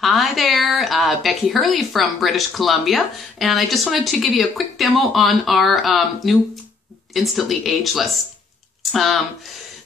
Hi there, uh, Becky Hurley from British Columbia, and I just wanted to give you a quick demo on our um, new Instantly Ageless. Um,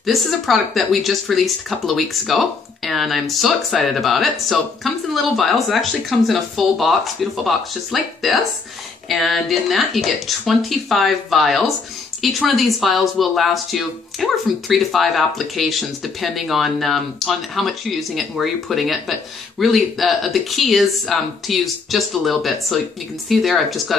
this is a product that we just released a couple of weeks ago, and I'm so excited about it. So it comes in little vials. It actually comes in a full box, beautiful box, just like this. And in that you get 25 vials. Each one of these files will last you anywhere from three to five applications, depending on um, on how much you're using it and where you're putting it. But really, uh, the key is um, to use just a little bit. So you can see there, I've just got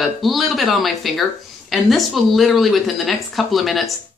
a little bit on my finger, and this will literally within the next couple of minutes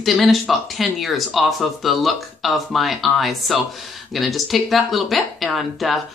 diminish about 10 years off of the look of my eyes. So I'm going to just take that little bit and uh,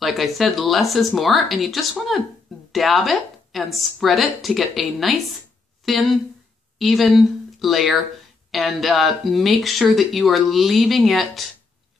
like I said, less is more and you just want to dab it and spread it to get a nice thin even layer and uh, make sure that you are leaving it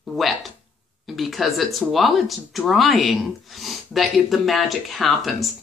wet because it's while it's drying that you, the magic happens.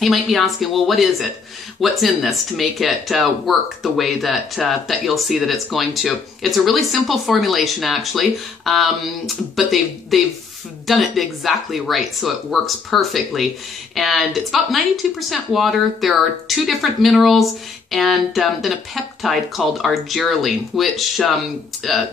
You might be asking, well, what is it? What's in this to make it uh, work the way that uh, that you'll see that it's going to? It's a really simple formulation, actually, um, but they've they've done it exactly right, so it works perfectly. And it's about 92% water. There are two different minerals, and um, then a peptide called argireline, which um, uh,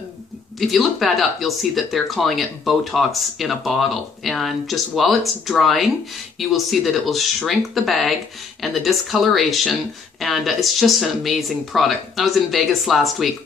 if you look that up, you'll see that they're calling it Botox in a bottle. And just while it's drying, you will see that it will shrink the bag and the discoloration. And uh, it's just an amazing product. I was in Vegas last week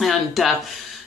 and uh,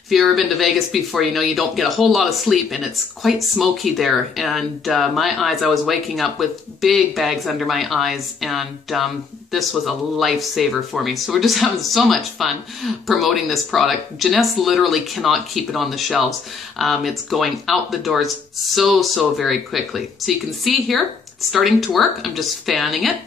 if you've ever been to Vegas before, you know you don't get a whole lot of sleep and it's quite smoky there. And uh, my eyes, I was waking up with big bags under my eyes and um, this was a lifesaver for me. So we're just having so much fun promoting this product. Jeunesse literally cannot keep it on the shelves. Um, it's going out the doors so, so very quickly. So you can see here, it's starting to work. I'm just fanning it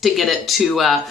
to get it to uh,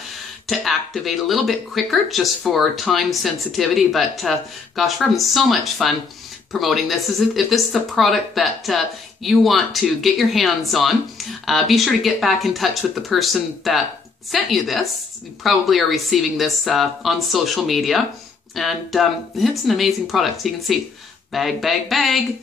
to activate a little bit quicker just for time sensitivity. But uh, gosh, we're having so much fun promoting this. Is if this is a product that uh, you want to get your hands on, uh, be sure to get back in touch with the person that sent you this. You probably are receiving this uh, on social media. And um, it's an amazing product. So you can see bag, bag, bag,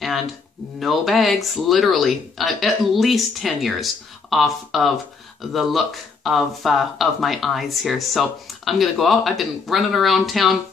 and no bags, literally uh, at least 10 years off of the look of, uh, of my eyes here. So I'm going to go out. I've been running around town,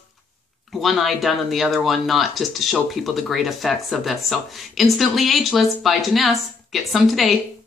one eye done and the other one not, just to show people the great effects of this. So Instantly Ageless by Jeunesse. Get some today.